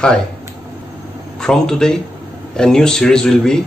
Hi. From today, a new series will be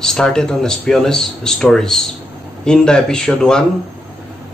started on espionage stories. In the episode 1,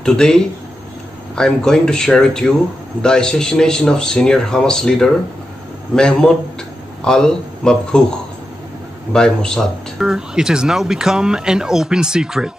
today I am going to share with you the assassination of senior Hamas leader Mahmoud al-Mabhouh by Mossad. It has now become an open secret.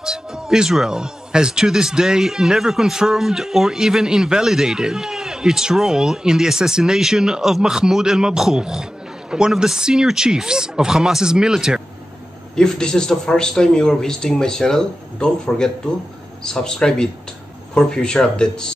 Israel has to this day never confirmed or even invalidated its role in the assassination of Mahmoud al-Mabhouh, one of the senior chiefs of Hamas's military. If this is the first time you are visiting my channel, don't forget to subscribe it for future updates.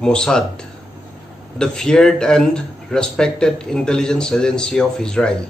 Mossad, the feared and respected intelligence agency of Israel,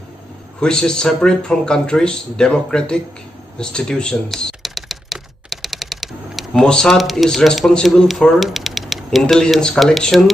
which is separate from countries' democratic institutions. Mossad is responsible for intelligence collection,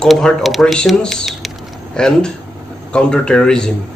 covert operations, and counterterrorism.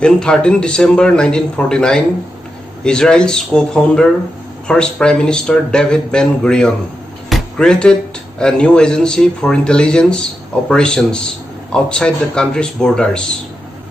In 13 December 1949, Israel's co-founder, first Prime Minister David Ben-Gurion, created a new agency for intelligence operations outside the country's borders.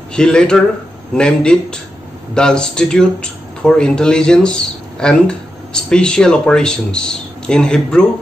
He later named it the Institute for Intelligence and Special Operations in Hebrew,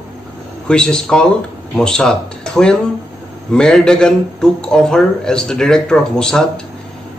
which is called Mossad. When Meir Dagan took over as the director of Mossad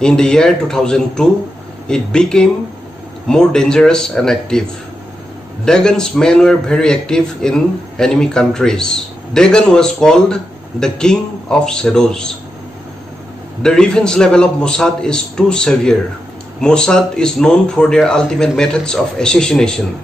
in the year 2002, it became more dangerous and active. Dagan's men were very active in enemy countries. Dagan was called the king of shadows. The revenge level of Mossad is too severe Mossad is known for their ultimate methods of assassination.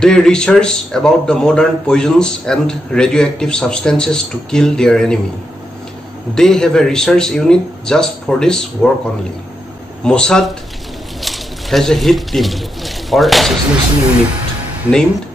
They research about the modern poisons and radioactive substances to kill their enemy. They have a research unit just for this work only. Mossad has a hit team or assassination unit named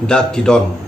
the Kidon.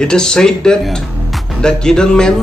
It is said that yeah. the Kidon men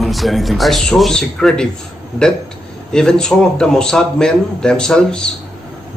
are so secretive that even some of the Mossad men themselves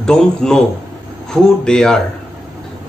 don't know who they are.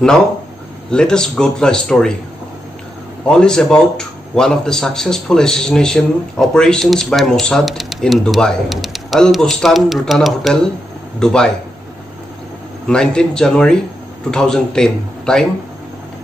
Now, let us go to the story. All is about one of the successful assassination operations by Mossad in Dubai. Al Bustan Rutana Hotel, Dubai. 19th January 2010. Time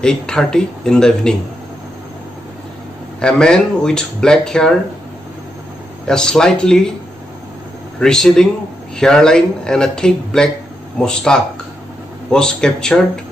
8.30 in the evening. A man with black hair, a slightly receding hairline and a thick black mustache was captured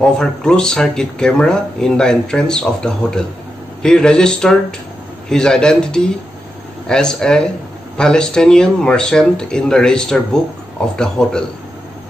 over closed-circuit camera in the entrance of the hotel. He registered his identity as a Palestinian merchant in the register book of the hotel.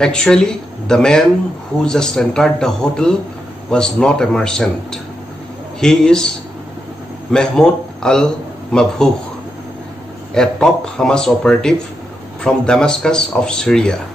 Actually, the man who just entered the hotel was not a merchant. He is Mahmoud al-Mabhouh a top Hamas operative from Damascus of Syria.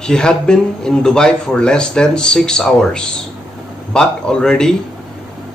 He had been in Dubai for less than six hours, but already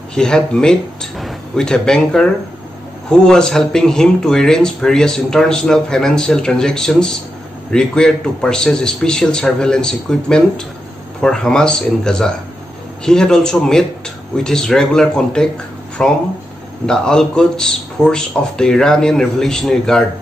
he had met with a banker who was helping him to arrange various international financial transactions required to purchase special surveillance equipment for Hamas in Gaza. He had also met with his regular contact from the Al-Quds force of the Iranian Revolutionary Guard,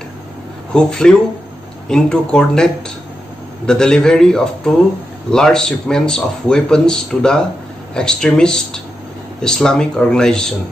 who flew in to coordinate the delivery of two large shipments of weapons to the extremist Islamic organization.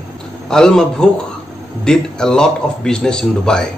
Al-Mabhouh did a lot of business in Dubai.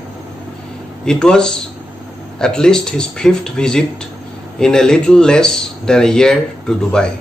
It was at least his fifth visit in a little less than a year to Dubai.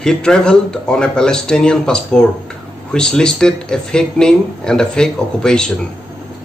He traveled on a Palestinian passport which listed a fake name and a fake occupation.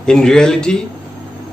In reality,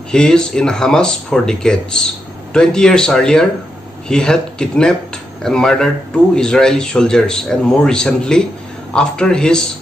he is in Hamas for decades. 20 years earlier, he had kidnapped and murdered two Israeli soldiers and more recently, after his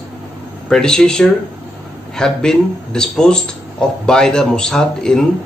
predecessor had been disposed of by the Mossad in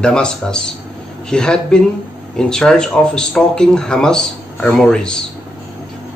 Damascus, he had been in charge of stalking Hamas armories.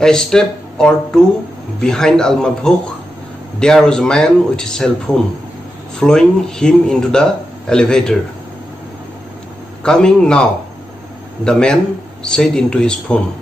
A step or two Behind Al-Mabhouh, there was a man with a cell phone, following him into the elevator. Coming now, the man said into his phone.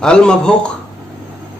Al-Mabhouh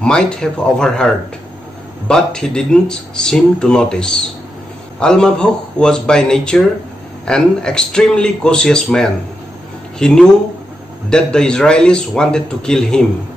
might have overheard, but he didn't seem to notice. Al Mabhouh was by nature an extremely cautious man. He knew that the Israelis wanted to kill him.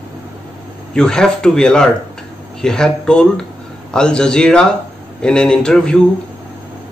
You have to be alert, he had told Al Jazeera in an interview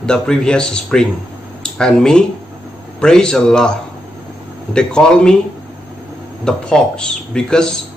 the previous spring. And me, praise Allah, they call me the fox because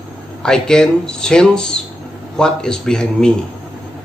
I can sense what is behind me,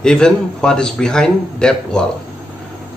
even what is behind that wall.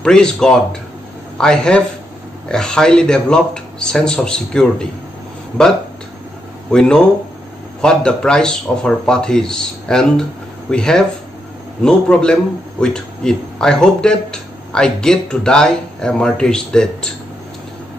Praise God, I have a highly developed sense of security, but we know what the price of our path is and we have no problem with it. I hope that I get to die a martyr's death.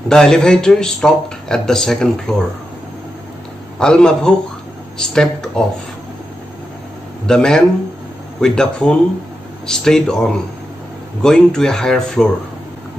The elevator stopped at the second floor. Al Mabhouh stepped off. The man with the phone stayed on, going to a higher floor.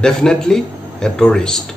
Definitely a tourist.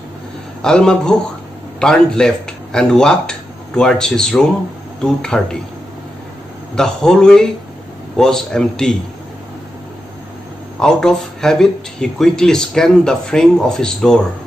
Al Mabhouh turned left and walked towards his room 230. The hallway was empty. Out of habit, he quickly scanned the frame of his door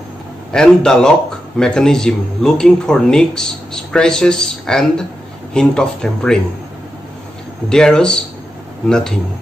and the lock mechanism, looking for nicks, scratches, and hint of tampering. There was nothing.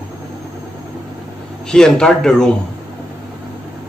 He entered the room,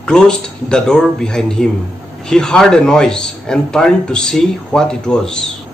closed the door behind him. He heard a noise and turned to see what it was.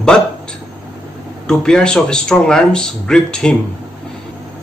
But Two pairs of strong arms gripped him.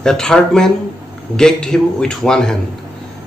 A third man gagged him with one hand,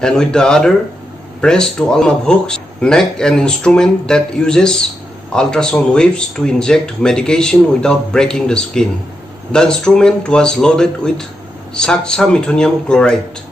and with the other pressed to Al Mabhouh's neck an instrument that uses ultrasound waves to inject medication without breaking the skin. The instrument was loaded with succinylmethyl chloride,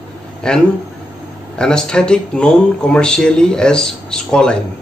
an anesthetic known commercially as scoline,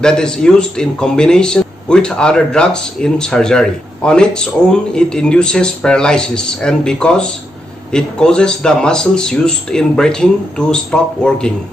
that is used in combination with other drugs in surgery. On its own, it induces paralysis, and because it causes the muscles used in breathing to stop working.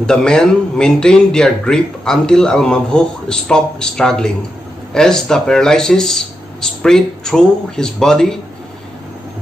The men maintained their grip until Al Mabhouh stopped struggling. As the paralysis spread through his body,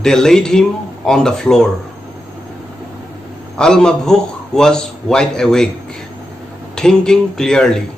they laid him on the floor. Al Mabhouh was wide awake, thinking clearly,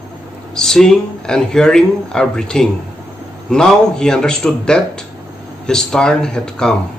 seeing and hearing everything. Now he understood that his turn had come.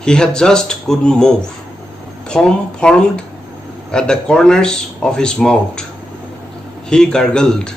He had just couldn't move. Foam formed at the corners of his mouth. He gargled.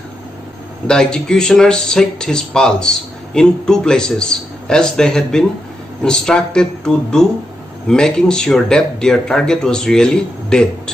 The executioners checked his pulse in two places as they had been instructed to do, making sure that their target was really dead.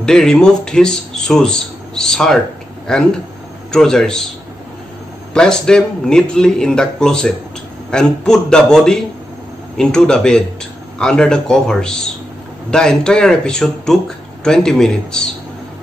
They removed his shoes, shirt, and trousers place them neatly in the closet and put the body into the bed under the covers. The entire episode took 20 minutes.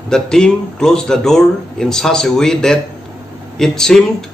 The team closed the door in such a way that it seemed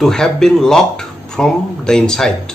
to have been locked from the inside,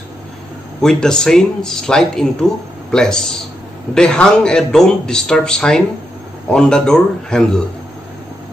with the chain slid into place. They hung a don't disturb sign on the door handle,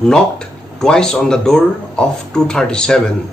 knocked twice on the door of 237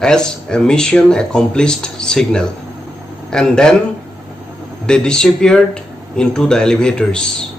as a mission accomplished signal and then they disappeared into the elevators.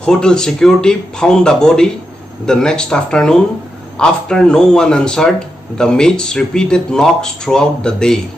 Hotel security found the body the next afternoon after no one answered the maid's repeated knocks throughout the day.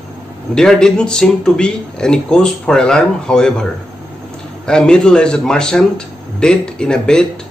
There didn't seem to be any cause for alarm, however. A middle aged merchant dead in a bed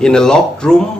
in a locked room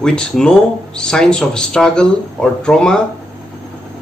with no signs of struggle or trauma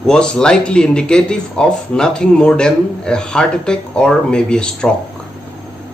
was likely indicative of nothing more than a heart attack or maybe a stroke.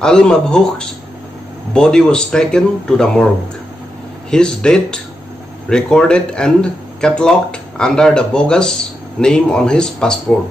Al Mabhouh's body was taken to the morgue. His death recorded and catalogued under the bogus name on his passport.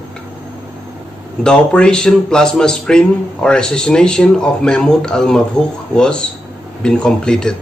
The Operation Plasma Screen or assassination of Mahmoud al Mabhouh was been completed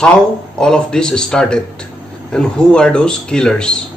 how all of this started and who are those killers.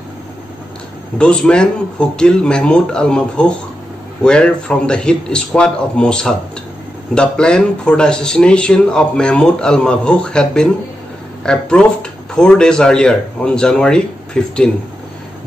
Those men who killed Mahmoud al-Mabhouh were from the hit squad of Mossad. The plan for the assassination of Mahmoud al-Mabhouh had been approved four days earlier on January 15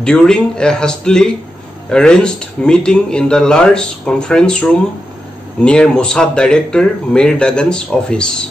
during a hastily arranged meeting in the large conference room near Mossad director Meir Dagan's office.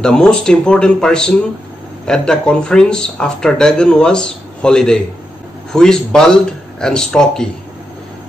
The most important person at the conference after Dagan was Holiday, who is bald and stocky,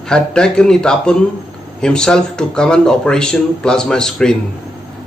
had taken it upon himself to command Operation Plasma Screen,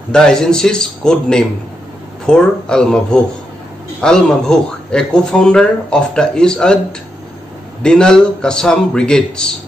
the agency's code name for Al Mabhouh. Al Mabhouh, a co-founder of the Izz ad-Din Al Qassam Brigades,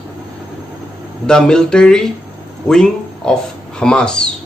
the military wing of Hamas,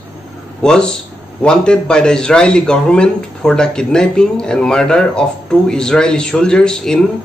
was wanted by the Israeli government for the kidnapping and murder of two Israeli soldiers in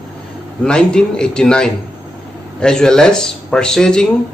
1989, as well as purchasing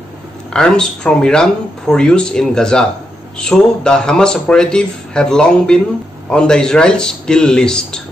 arms from Iran for use in Gaza. So the Hamas operative had long been on the Israel's kill list.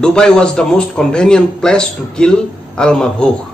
Dubai was the most convenient place to kill al-Mabhouh.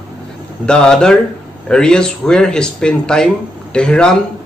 The other areas where he spent time, Tehran,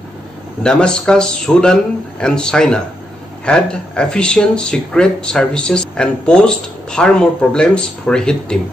Damascus, Sudan and China, had efficient secret services and posed far more problems for a hit team.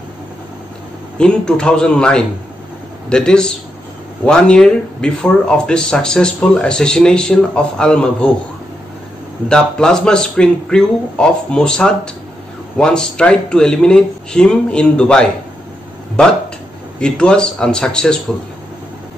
In 2009, that is one year before of this successful assassination of al-Mabhouh, the plasma screen crew of Mossad once tried to eliminate him in Dubai, but it was unsuccessful.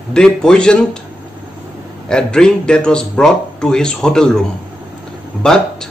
They poisoned a drink that was brought to his hotel room, but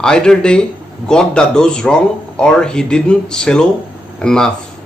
either they got the dose wrong or he didn't swallow enough.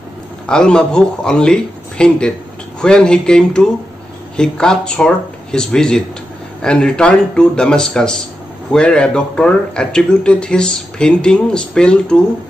Al-Mabhouh only fainted. When he came to, he cut short his visit and returned to Damascus where a doctor attributed his fainting spell to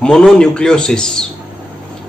mononucleosis.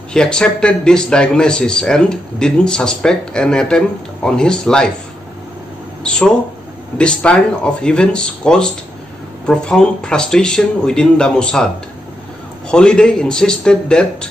He accepted this diagnosis and didn't suspect an attempt on his life. So, this turn of events caused profound frustration within the Mossad. Holiday insisted that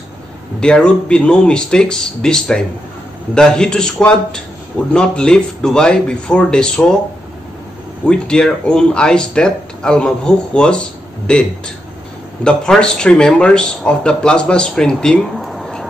there would be no mistakes this time. The hit squad would not leave Dubai before they saw with their own eyes that Al-Mabhouh was dead. The first three members of the plasma screen team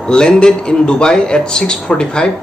landed in Dubai at 6.45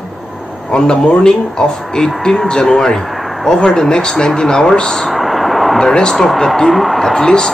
on the morning of 18 January. Over the next 19 hours, the rest of the team, at least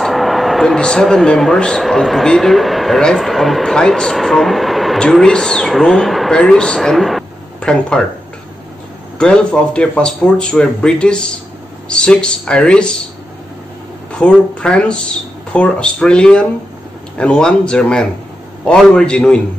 27 members altogether, arrived on flights from Zurich, Rome, Paris and Frankfurt. 12 of their passports were British 6 Irish, 4 French, 4 Australian, and 1 German. All were genuine,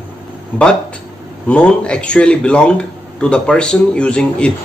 but none actually belonged to the person using it.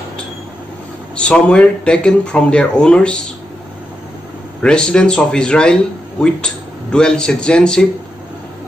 Some were taken from their owners, residents of Israel with dual citizenship,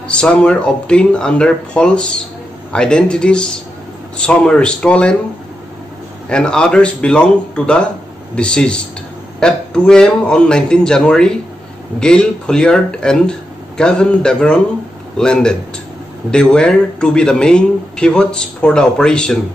some were obtained under false identities, some were stolen, and others belonged to the deceased. At 2 am on 19 January, Gail Folliard and Kevin Daveron landed. They were to be the main pivots for the operation,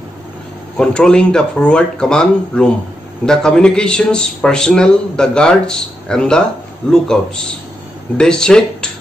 controlling the forward command room, the communications personnel, the guards, and the lookouts. They checked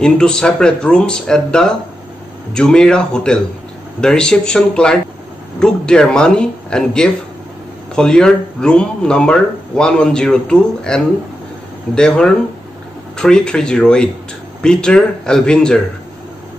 into separate rooms at the Jumeirah Hotel. The reception clerk took their money and gave Folliard room number 1102 and Devon 3308. Peter Elvinger,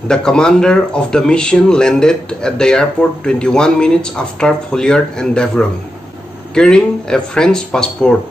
the commander of the mission, landed at the airport 21 minutes after Folliard and Devron, carrying a French passport.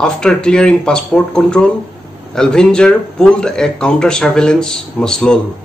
After clearing passport control, Elvinger pulled a counter-surveillance maslul,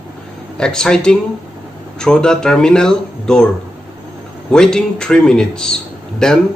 exciting through the terminal door, waiting three minutes then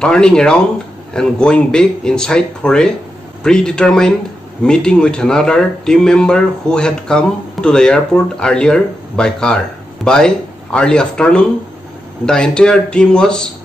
turning around and going back inside for a predetermined meeting with another team member who had come to the airport earlier by car. By early afternoon, the entire team was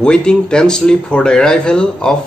waiting tensely for the arrival of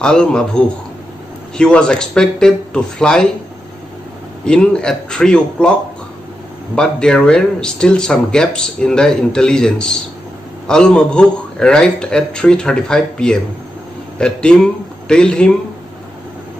Al Mabhouh. He was expected to fly in at 3 o'clock, but there were still some gaps in the intelligence. Al Mabhouh arrived at 3.35 pm. A team tailed him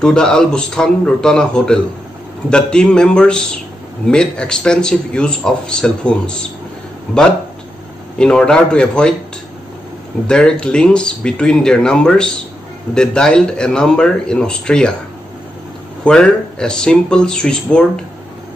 to the Al Bustan Rotana hotel. The team members made extensive use of cell phones. But in order to avoid direct links between their numbers, they dialed a number in Austria, where a simple switchboard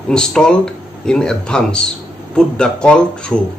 installed in advance put the call through,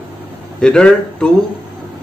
either to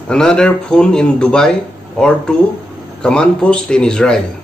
another phone in Dubai or to command post in Israel.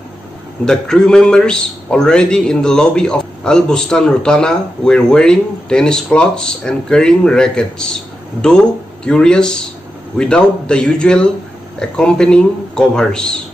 The crew members already in the lobby of Al Bustan Rotana were wearing tennis cloths and carrying rackets, though curious without the usual accompanying covers.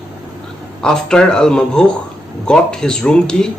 After Al Mabhouh got his room key,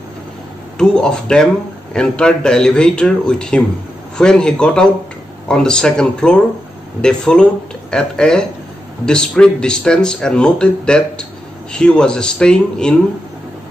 two of them entered the elevator with him. When he got out on the second floor, they followed at a discreet distance and noted that he was staying in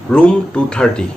room 230.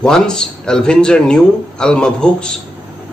Once Alvinger knew Al Mabhouh's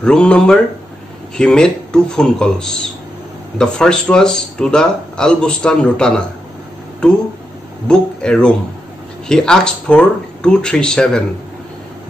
room number, he made two phone calls. The first was to the Al Bustan Rutana to book a room. He asked for 237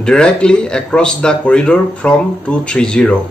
directly across the corridor from 230.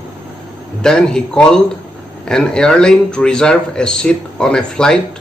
Then he called an airline to reserve a seat on a flight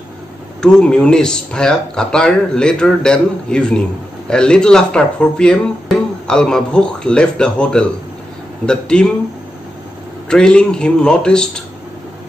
to Munich via Qatar later that evening. A little after 4 pm, Al Mabhouh left the hotel. The team trailing him noticed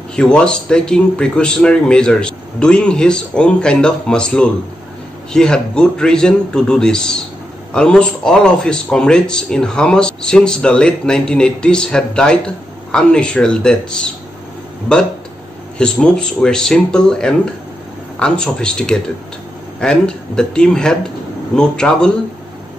he was taking precautionary measures, doing his own kind of maslul. He had good reason to do this. Almost all of his comrades in Hamas since the late 1980s had died unnatural deaths. But his moves were simple and unsophisticated, and the team had no trouble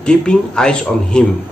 keeping eyes on him.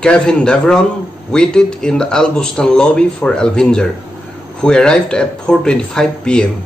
Kevin Devron waited in the Al Bustan lobby for Elvinger, who arrived at 4.25 pm.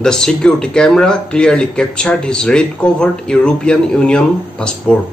The security camera clearly captured his red-covered European Union passport.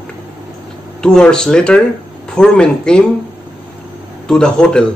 Two hours later, four men came to the hotel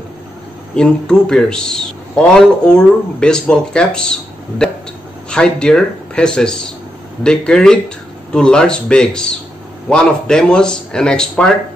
in two pairs. All wore baseball caps that hide their faces. They carried two large bags. One of them was an expert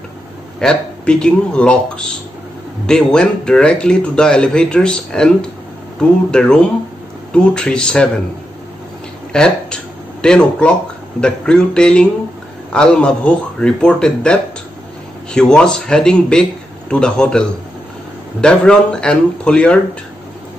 at picking locks. They went directly to the elevators and to the room 237. At 10 o'clock, the crew tailing Al Mabhouh reported that he was heading back to the hotel. Devron and Folliard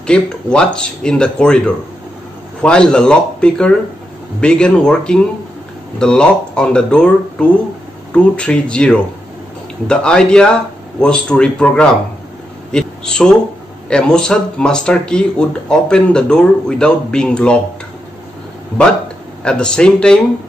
kept watch in the corridor while the lockpicker began working the lock on the door to 230. The idea was to reprogram it so a Mossad master key would open the door without being locked, but at the same time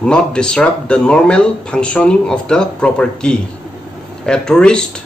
not disrupt the normal functioning of the proper key. A tourist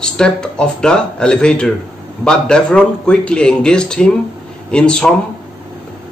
stepped off the elevator, but Devron quickly engaged him in some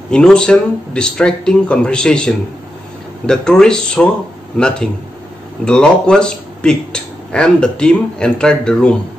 innocent, distracting conversation the tourists saw nothing. The lock was picked and the team entered the room.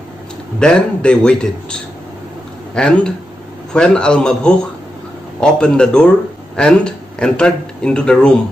Then they waited. And when Al Mabhouh opened the door and entered into the room,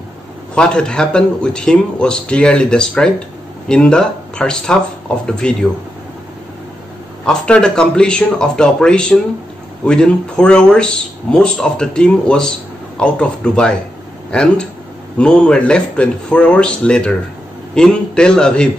what had happened with him was clearly described in the first half of the video. After the completion of the operation, within 4 hours, most of the team was out of Dubai and none were left 24 hours later. In Tel Aviv,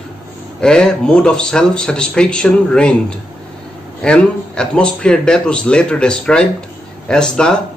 a mood of self-satisfaction reigned, an atmosphere that was later described as the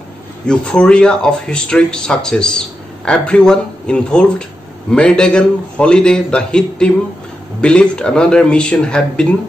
euphoria of historic success. Everyone involved, Meir Dagan, Holiday, the hit team, believed another mission had been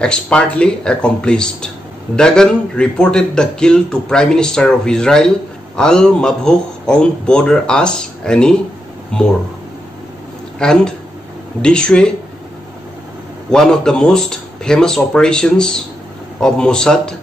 expertly accomplished. Dagan reported the kill to Prime Minister of Israel Al Mabhouh won't bother us any more. And this way, one of the most famous operations of Mossad,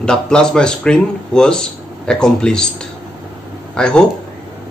the plasma screen, was accomplished. I hope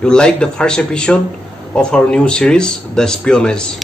you like the first episode of our new series, The Espionage.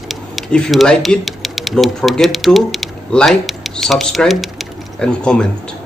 If you like it, don't forget to like, subscribe, and comment.